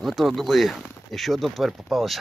Вот, думаю, еще одна тварь попалась.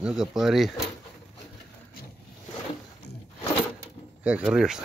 Ну-ка, пари. Как рыжь-то.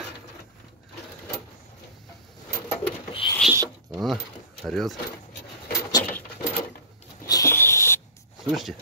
О, орет. Слышите?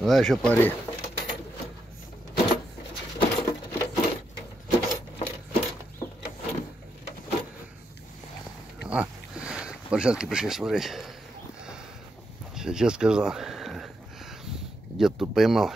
Давай еще пари. А, поросятки пришли смотреть. Сейчас сказал. Дед тут поймал.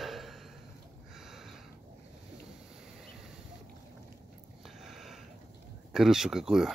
Крысу какую.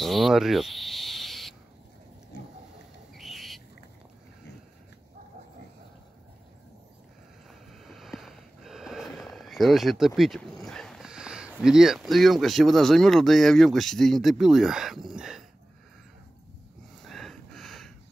Орет. Короче, топить. Где в емкости вода замерзла, да я в емкости не топил ее.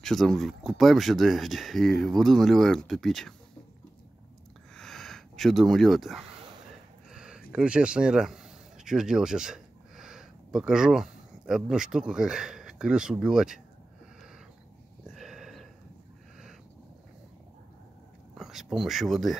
Что там, купаемся, да и воду наливаем топить. Что думаю делать-то? Короче, я, наверное, что сделал сейчас? Покажу одну штуку, как крысу убивать. С помощью воды.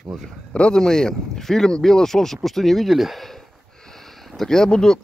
Смотрим. Рады мои, фильм «Белое солнце пустыни» видели? Так я буду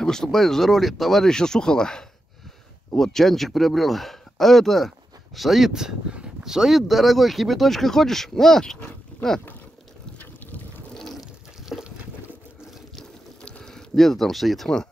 выступать за роли товарища Сухова. Вот, чайничек приобрел. А это Саид. Саид, дорогой, кипяточка хочешь? На, на. Где ты там, Саид? Вон.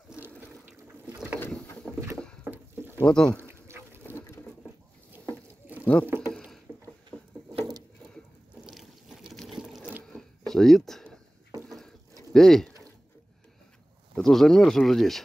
Вот он. Вот. Саид. Пей. А то замерз уже здесь.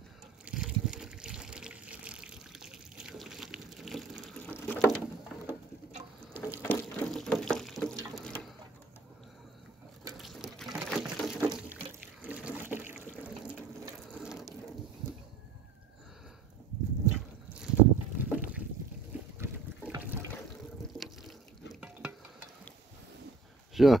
Все,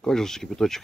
кончился кипяточек.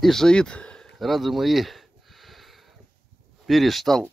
И Саид, рады мои, перестал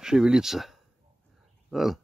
шевелиться. Вон.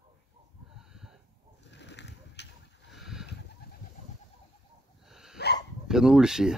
Конвульсии.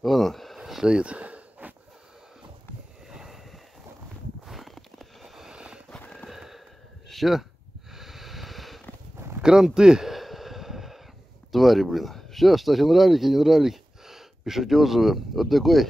Вон он стоит. Все. Кранты. Твари, блин. Все, ставьте нравлики, не нравлики. Пишите отзывы. Вот такой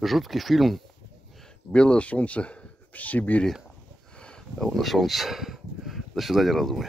жуткий фильм «Белое солнце в Сибири». А вон солнце. До свидания, родной.